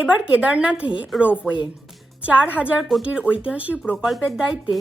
এবার কেদারনাথে রোপওয়ে চার হাজার কোটির ঐতিহাসিক প্রকল্পের দায়িত্বে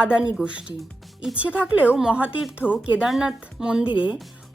আদানি গোষ্ঠী। ইচ্ছে থাকলেও মহাতীর্থ কেদারনাথ মন্দিরে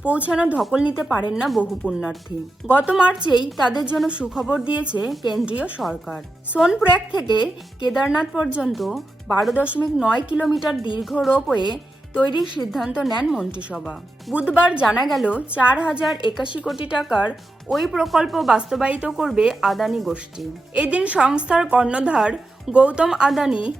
পৌঁছানো ধকল নিতে পারেন না বহু পুণ্যার্থী। গত মার্চেই তাদের জন্য সুখবর দিয়েছে কেন্দ্রীয় সরকার। সোনপ্র্যাক থেকে কেদারনাথ পর্যন্ত বারো দশমিক নয় কিলোমিটার দীর্ঘ রোপওয়ে তৈরির সিদ্ধান্ত নেন মন্ত্রিসভা। বুধবার জানা গেল, চার হাজার একাশি কোটি টাকার ওই প্রকল্প বাস্তবায়িত করবে আদানি গোষ্ঠী। এদিন সংস্থার কর্ণধার গৌতম আদানি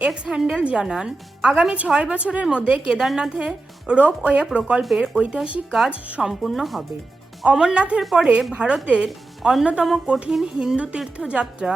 এক্স হ্যান্ডেল জানান, আগামী ছয় বছরের মধ্যে কেদারনাথে রোপওয়ে প্রকল্পের ঐতিহাসিক কাজ সম্পূর্ণ হবে। অমরনাথের পরে ভারতের অন্যতম কঠিন হিন্দু তীর্থযাত্রা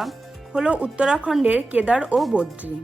হল উত্তরাখণ্ডের কেদার ও বদ্রী।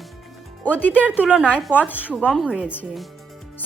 অতীতের তুলনায় পথ সুগম হয়েছে।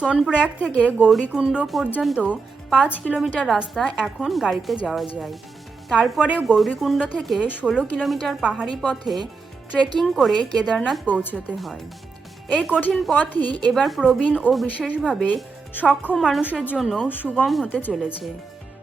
সোনপ্রয়াগ থেকে গৌরীকুণ্ড পর্যন্ত পাঁচ কিলোমিটার রাস্তা এখন গাড়িতে যাওয়া যায়। তারপরে গৌরীকুণ্ড থেকে ষোলো কিলোমিটার পাহাড়ি পথে ট্রেকিং করে কেদারনাথ পৌঁছতে হয়। এই কঠিন পথই এবার প্রবীণ ও বিশেষভাবে সক্ষম মানুষের জন্য সুগম হতে চলেছে।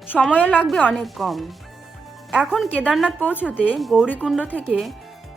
সময়ও লাগবে অনেক কম। এখন কেদারনাথ পৌঁছতে গৌরীকুণ্ড থেকে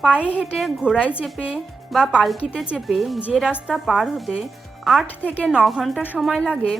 পায়ে হেঁটে ঘোড়ায় চেপে বা পালকিতে চেপে যে রাস্তা পার হতে আট থেকে ন ঘণ্টা সময় লাগে।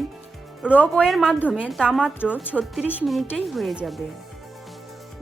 রোপওয়ের মাধ্যমে তা মাত্র ছত্রিশ মিনিটেই হয়ে যাবে।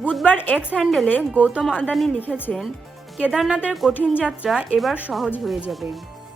বুধবার এক্স হ্যান্ডেলে গৌতম আদানি লিখেছেন, কেদারনাথের কঠিন যাত্রা এবার সহজ হয়ে যাবে।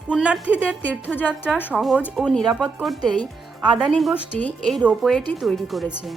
পুণ্যার্থীদের তীর্থযাত্রা সহজ ও নিরাপদ করতেই আদানি গোষ্ঠী এই রোপওয়েটি তৈরি করেছে।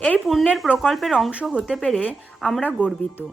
এই পুণ্যের প্রকল্পের অংশ হতে পেরে আমরা গর্বিত।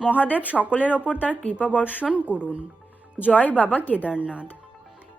মহাদেব সকলের ওপর তার কৃপা বর্ষণ করুন। জয় বাবা কেদারনাথ।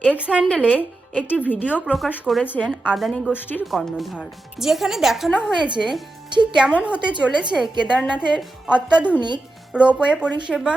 এক্স হ্যান্ডেলে একটি ভিডিও প্রকাশ করেছেন আদানি গোষ্ঠীর কর্ণধার। যেখানে দেখানো হয়েছে, ঠিক কেমন হতে চলেছে কেদারনাথের অত্যাধুনিক রোপওয়ে পরিষেবা